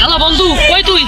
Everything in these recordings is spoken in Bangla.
হ্যালো বন্ধু, কই তুই?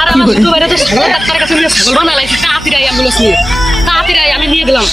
আর আমার ছোট ভাইরা তো ছাগল ডাক্তারের কাছে নিয়ে ছাগল বানা লাইছি তাড়াতাড়ি অ্যাম্বুলেন্স নিয়ে। তাড়াতাড়ি আমি নিয়ে গেলাম।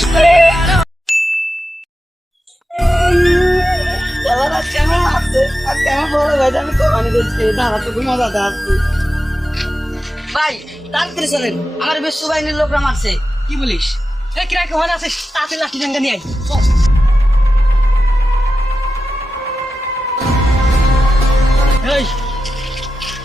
ভাই, তাড়াতাড়ি চলেন। আমার বেশ সুবাইনের লোকরা মারছে কি বলিস? এ কিরা কেমন আছিস? তাড়াতাড়ি লাঠি ডাঙ্গা নিয়ে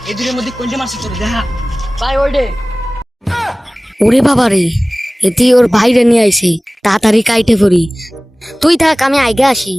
এই দুটোর মধ্যে কোনটা মারছিস তোর দেখা ভাই ওইডে ওরে বাবা রে এতে ওর ভাইরে নিয়ে আইছে তাড়াতাড়ি কাইটে পড়ি। তুই থাক আমি আইগে আসি।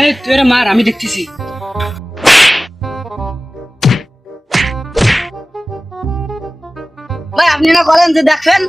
এই তুই মার আমি দেখতেছি। ভাই আপনি না বলেন যে দেখবেন?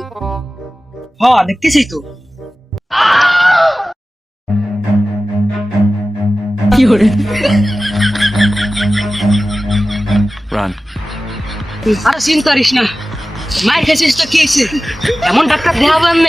হ দেখতেছি তো। Run. আরে চিন্তা করিস না। মায়ের কাছে তো কি হয়েছে এমন ডাক্তার দেখাবো আমি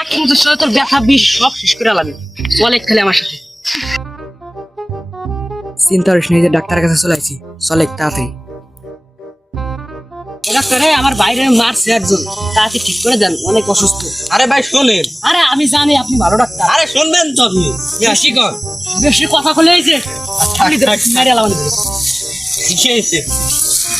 এক কিন্তু সাথে তোর ব্যথা বিষ সব শেষ করে লাগবে। চলে খেলে আমার সাথে। চিন্তা করিস না এই যে ডাক্তারের কাছে চলে আসি চলে তাড়াতাড়ি। আমার বাইরে মারছে একজন তাকে ঠিক করে দেন অনেক অসুস্থ। আরে ভাই শোনেন। আরে আমি জানি আপনি ভালো ডাক্তার আরে শুনবেন তো আপনি বেশি কর। বেশি কথা বলে এই যে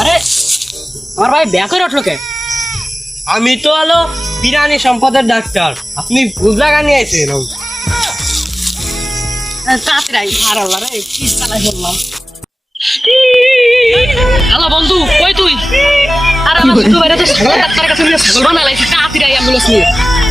আরে আমার ভাই ব্যাক করে উঠল কে? আমি তো হলো বিরানি সম্পদের ডাক্তার আপনি ভুল জায়গা নিয়ে আইছেন। তাড়াতাড়ি আর আল্লাহ রে কি চালাই বললাম। হ্যালো বন্ধু কই তুই? আর আমার ছোট বাইরে তো ছাগল ডাক্তারের কাছে নিয়ে ছাগল বানালাইছে তাড়াতাড়ি অ্যাম্বুলেন্স নিয়ে।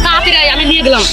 তাড়াতাড়ি আই আমি নিয়ে গেলাম।